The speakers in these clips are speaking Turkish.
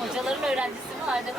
öğrencisi vardı.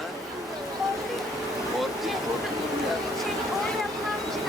Korktu, korktu ya. Şey, o yapmam için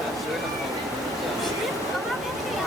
Sen söyle. ama beni ya.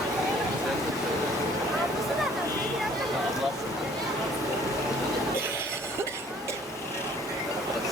Sen de söyle. Ablası da da bir dakika. Allah.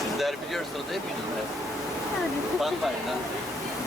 Sizler biliyorsunuz hepiniz de. Utanmayın ha.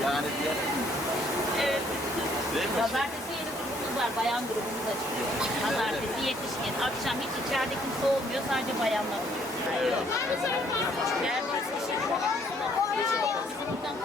Yani diğer Evet. değil mi? Pazartesi yeni grubumuz var. Bayan grubumuz açılıyor. Pazartesi yetişkin. İçeride kimse olmuyor. Sadece bayanlar oluyor. Buradan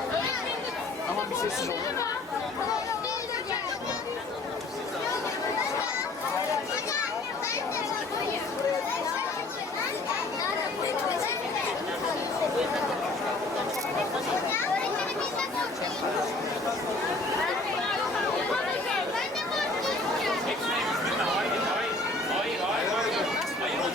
Ama bir sessiz olun.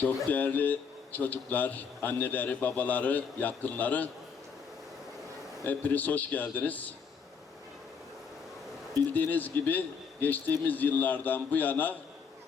Çok değerli çocuklar, anneleri, babaları, yakınları, hepiniz hoş geldiniz. Bildiğiniz gibi geçtiğimiz yıllardan bu yana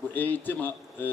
bu eğitim e,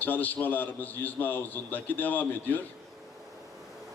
çalışmalarımız yüzme havuzundaki devam ediyor.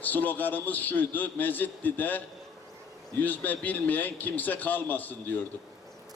Sloganımız şuydu, Mezitli'de yüzme bilmeyen kimse kalmasın diyorduk.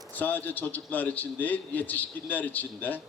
Sadece çocuklar için değil, yetişkinler için de.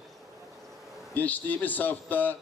Geçtiğimiz hafta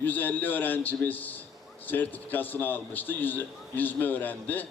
150 öğrencimiz sertifikasını almıştı. Yüz- yüzme öğrendi.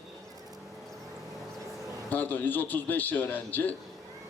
Pardon 135 öğrenci.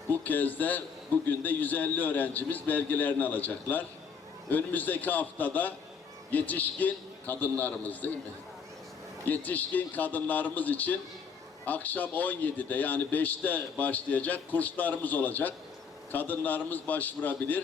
Bu kez de bugün de 150 öğrencimiz belgelerini alacaklar. Önümüzdeki haftada yetişkin kadınlarımız değil mi? Yetişkin kadınlarımız için akşam 17'de yani 5'te başlayacak kurslarımız olacak. Kadınlarımız başvurabilir.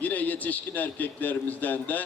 Yine yetişkin erkeklerimizden de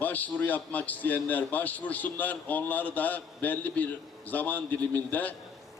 başvuru yapmak isteyenler başvursunlar. Onları da belli bir zaman diliminde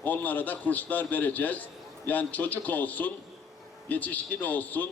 onlara da kurslar vereceğiz. Yani çocuk olsun, yetişkin olsun,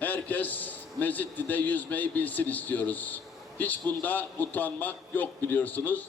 herkes Mezitli'de yüzmeyi bilsin istiyoruz. Hiç bunda utanmak yok biliyorsunuz.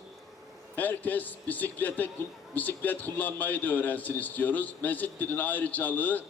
Herkes bisiklete bisiklet kullanmayı da öğrensin istiyoruz. Mezitli'nin ayrıcalığı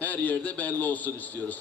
her yerde belli olsun istiyoruz.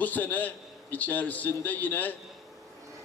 Bu sene içerisinde yine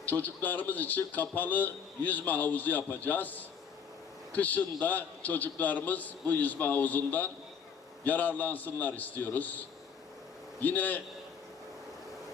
çocuklarımız için kapalı yüzme havuzu yapacağız. Kışın da çocuklarımız bu yüzme havuzundan yararlansınlar istiyoruz. Yine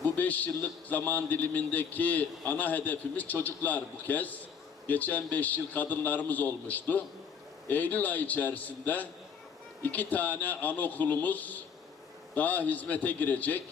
bu beş yıllık zaman dilimindeki ana hedefimiz çocuklar bu kez. Geçen beş yıl kadınlarımız olmuştu. Eylül ayı içerisinde iki tane anaokulumuz daha hizmete girecek.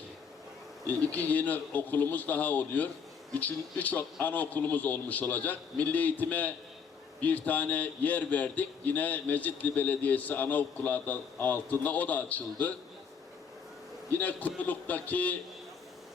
E, İki yeni okulumuz daha oluyor. Üçün, üç anaokulumuz olmuş olacak. Milli eğitime bir tane yer verdik. Yine Mezitli Belediyesi anaokulu altında o da açıldı. Yine Kuyuluk'taki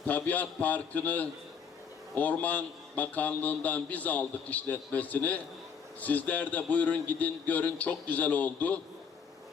Tabiat Parkı'nı Orman Bakanlığı'ndan biz aldık işletmesini. Sizler de buyurun gidin görün çok güzel oldu.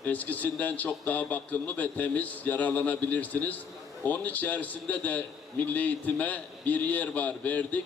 Eskisinden çok daha bakımlı ve temiz yararlanabilirsiniz. Onun içerisinde de milli eğitime bir yer var verdik.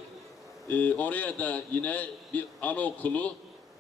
Ee, oraya da yine bir anaokulu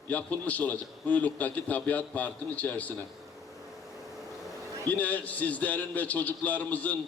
yapılmış olacak. Kuyuluk'taki Tabiat Parkı'nın içerisine. Yine sizlerin ve çocuklarımızın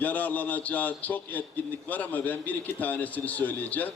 yararlanacağı çok etkinlik var ama ben bir iki tanesini söyleyeceğim.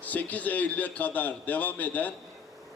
8 Eylül'e kadar devam eden,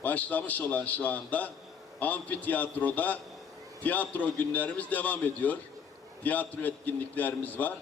başlamış olan şu anda amfiteyatroda tiyatro günlerimiz devam ediyor. Tiyatro etkinliklerimiz var.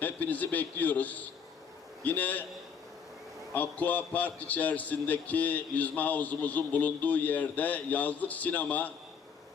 Hepinizi bekliyoruz. Yine Aqua Park içerisindeki yüzme havuzumuzun bulunduğu yerde yazlık sinema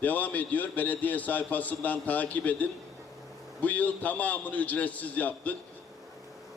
devam ediyor. Belediye sayfasından takip edin. Bu yıl tamamını ücretsiz yaptık.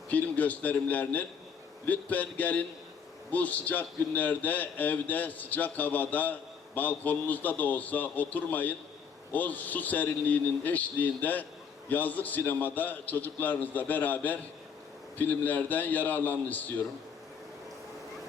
Film gösterimlerinin. Lütfen gelin bu sıcak günlerde evde sıcak havada balkonunuzda da olsa oturmayın. O su serinliğinin eşliğinde yazlık sinemada çocuklarınızla beraber filmlerden yararlanın istiyorum.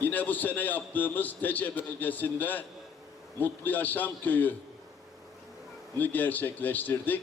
Yine bu sene yaptığımız Tece bölgesinde Mutlu Yaşam Köyü gerçekleştirdik.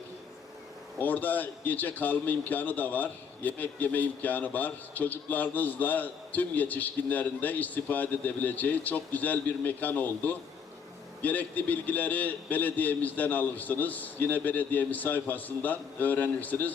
Orada gece kalma imkanı da var. Yemek yeme imkanı var. Çocuklarınızla tüm yetişkinlerin de istifade edebileceği çok güzel bir mekan oldu. Gerekli bilgileri belediyemizden alırsınız. Yine belediyemiz sayfasından öğrenirsiniz.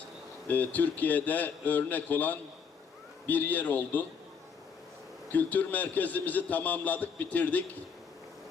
Ee, Türkiye'de örnek olan bir yer oldu. Kültür merkezimizi tamamladık, bitirdik.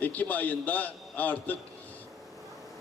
Ekim ayında artık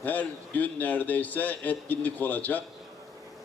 her gün neredeyse etkinlik olacak.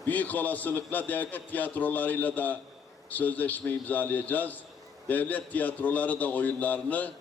Büyük olasılıkla devlet tiyatrolarıyla da sözleşme imzalayacağız. Devlet tiyatroları da oyunlarını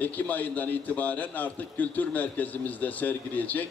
Ekim ayından itibaren artık kültür merkezimizde sergileyecek.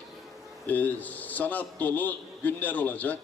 Ee, sanat dolu günler olacak.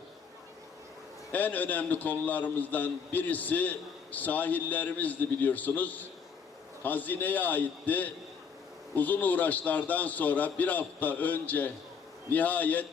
En önemli konularımızdan birisi sahillerimizdi biliyorsunuz. Hazineye aitti. Uzun uğraşlardan sonra bir hafta önce nihayet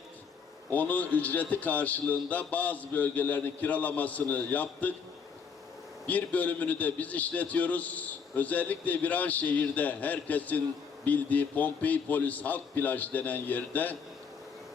onu ücreti karşılığında bazı bölgelerin kiralamasını yaptık. Bir bölümünü de biz işletiyoruz. Özellikle Viranşehir'de herkesin bildiği Pompei Polis Halk Plaj denen yerde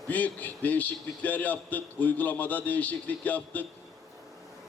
büyük değişiklikler yaptık. Uygulamada değişiklik yaptık.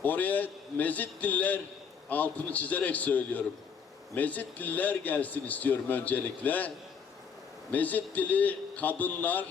Oraya Mezitliler altını çizerek söylüyorum. Mezitliler gelsin istiyorum öncelikle. Mezitlili kadınlar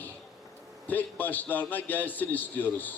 tek başlarına gelsin istiyoruz.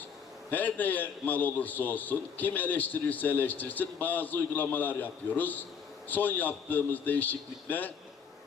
Her neye mal olursa olsun, kim eleştirirse eleştirsin bazı uygulamalar yapıyoruz. Son yaptığımız değişiklikle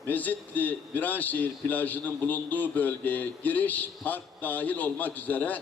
Mezitli Viranşehir plajının bulunduğu bölgeye giriş park dahil olmak üzere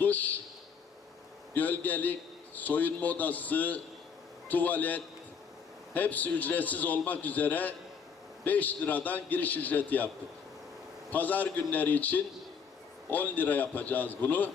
duş, gölgelik, soyunma odası, tuvalet hepsi ücretsiz olmak üzere 5 liradan giriş ücreti yaptık. Pazar günleri için 10 lira yapacağız bunu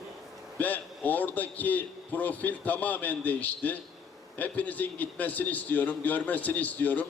ve oradaki profil tamamen değişti. Hepinizin gitmesini istiyorum, görmesini istiyorum.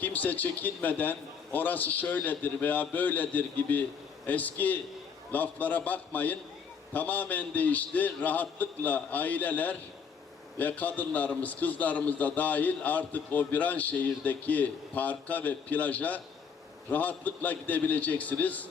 Kimse çekinmeden orası şöyledir veya böyledir gibi eski laflara bakmayın. Tamamen değişti. Rahatlıkla aileler ve kadınlarımız, kızlarımız da dahil artık o Biran şehirdeki parka ve plaja rahatlıkla gidebileceksiniz.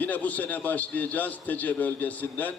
Yine bu sene başlayacağız Tece bölgesinden.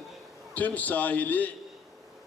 Tüm sahili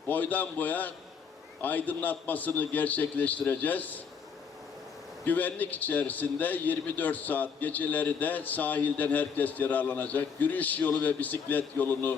boydan boya aydınlatmasını gerçekleştireceğiz. Güvenlik içerisinde 24 saat geceleri de sahilden herkes yararlanacak. Yürüyüş yolu ve bisiklet yolunu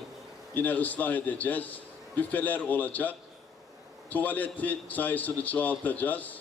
yine ıslah edeceğiz. Büfeler olacak. Tuvaleti sayısını çoğaltacağız.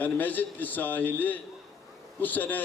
Yani Mezitli sahili bu sene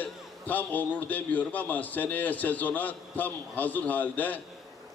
tam olur demiyorum ama seneye sezona tam hazır halde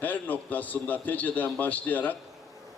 her noktasında Tece'den başlayarak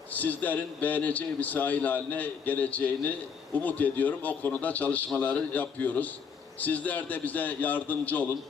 sizlerin beğeneceği bir sahil haline geleceğini umut ediyorum. O konuda çalışmaları yapıyoruz. Sizler de bize yardımcı olun.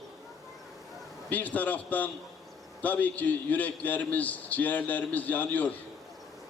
Bir taraftan tabii ki yüreklerimiz, ciğerlerimiz yanıyor.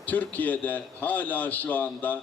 Türkiye'de hala şu anda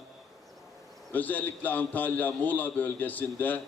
özellikle Antalya, Muğla bölgesinde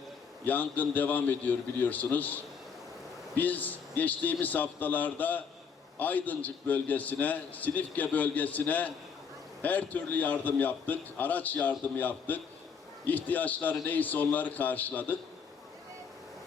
yangın devam ediyor biliyorsunuz. Biz geçtiğimiz haftalarda Aydıncık bölgesine, Silifke bölgesine her türlü yardım yaptık, araç yardımı yaptık. İhtiyaçları neyse onları karşıladık.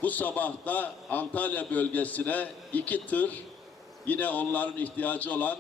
Bu sabah da Antalya bölgesine iki tır yine onların ihtiyacı olan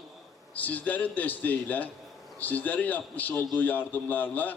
sizlerin desteğiyle, sizlerin yapmış olduğu yardımlarla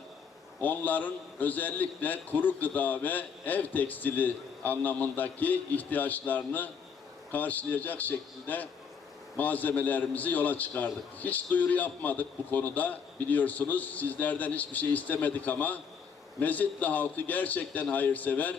onların özellikle kuru gıda ve ev tekstili anlamındaki ihtiyaçlarını karşılayacak şekilde malzemelerimizi yola çıkardık. Hiç duyuru yapmadık bu konuda biliyorsunuz. Sizlerden hiçbir şey istemedik ama Mezitli halkı gerçekten hayırsever.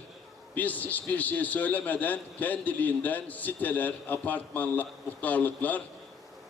Biz hiçbir şey söylemeden kendiliğinden siteler, apartmanlar, muhtarlıklar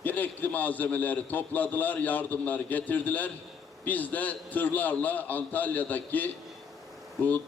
gerekli malzemeleri topladılar, yardımları getirdiler. Biz de tırlarla Antalya'daki bu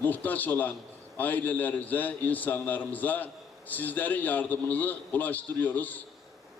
muhtaç olan ailelerimize, insanlarımıza sizlerin yardımınızı ulaştırıyoruz.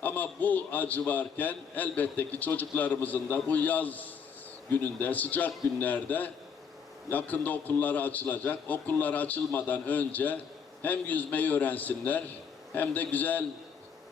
Ama bu acı varken elbette ki çocuklarımızın da bu yaz gününde, sıcak günlerde yakında okulları açılacak. Okulları açılmadan önce hem yüzmeyi öğrensinler hem de güzel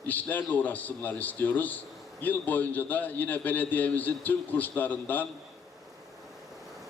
işlerle uğraşsınlar istiyoruz. Yıl boyunca da yine belediyemizin tüm kurslarından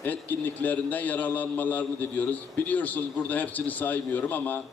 etkinliklerinden yararlanmalarını diliyoruz. Biliyorsunuz burada hepsini saymıyorum ama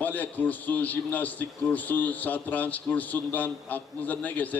bale kursu, jimnastik kursu, satranç kursundan aklınıza ne gelse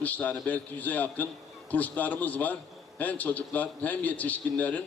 50-60 tane belki 100'e yakın kurslarımız var. Hem çocuklar hem yetişkinlerin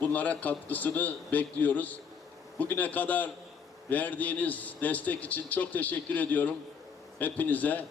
bunlara katkısını bekliyoruz. Bugüne kadar verdiğiniz destek için çok teşekkür ediyorum hepinize.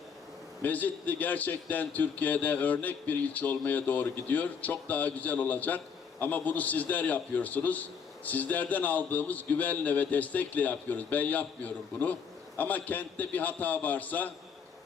Mezitli gerçekten Türkiye'de örnek bir ilçe olmaya doğru gidiyor. Çok daha güzel olacak. Ama bunu sizler yapıyorsunuz. Sizlerden aldığımız güvenle ve destekle yapıyoruz. Ben yapmıyorum bunu. Ama kentte bir hata varsa,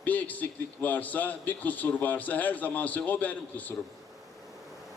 bir eksiklik varsa, bir kusur varsa her zaman söylüyorum. O benim kusurum.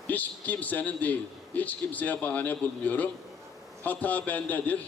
Hiç kimsenin değil. Hiç kimseye bahane bulmuyorum. Hata bendedir.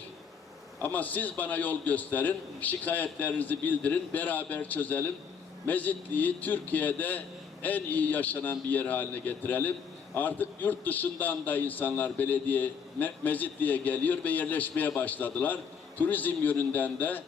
Ama siz bana yol gösterin, şikayetlerinizi bildirin, beraber çözelim. Mezitli'yi Türkiye'de en iyi yaşanan bir yer haline getirelim. Artık yurt dışından da insanlar belediye Me- Mezitli'ye geliyor ve yerleşmeye başladılar. Turizm yönünden de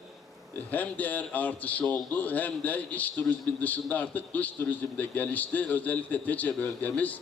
e, hem değer artışı oldu hem de iç turizmin dışında artık dış turizm de gelişti. Özellikle Tece bölgemiz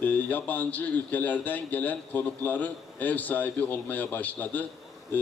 e, yabancı ülkelerden gelen konukları ev sahibi olmaya başladı. E,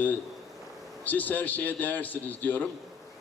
siz her şeye değersiniz diyorum.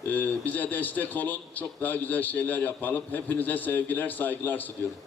Ee, bize destek olun. Çok daha güzel şeyler yapalım. Hepinize sevgiler, saygılar sunuyorum.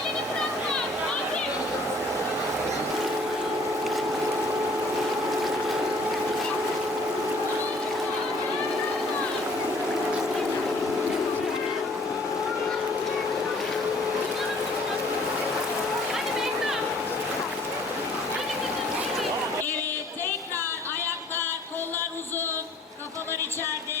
İçeride.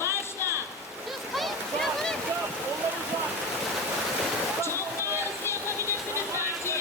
Başla. Düz kayıp. Biraz öne. Çok daha hızlı yapabilirsiniz bence.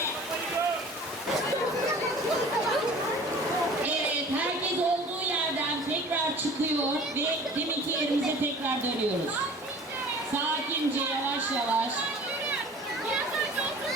Evet, herkes olduğu yerden tekrar çıkıyor ve deminki yerimize tekrar dönüyoruz. Sakince, yavaş yavaş.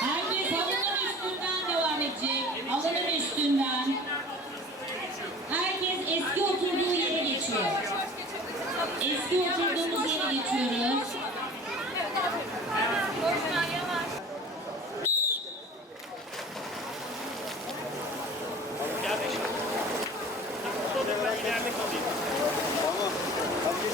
Herkes halının üstünden devam edecek. Halının üstünden.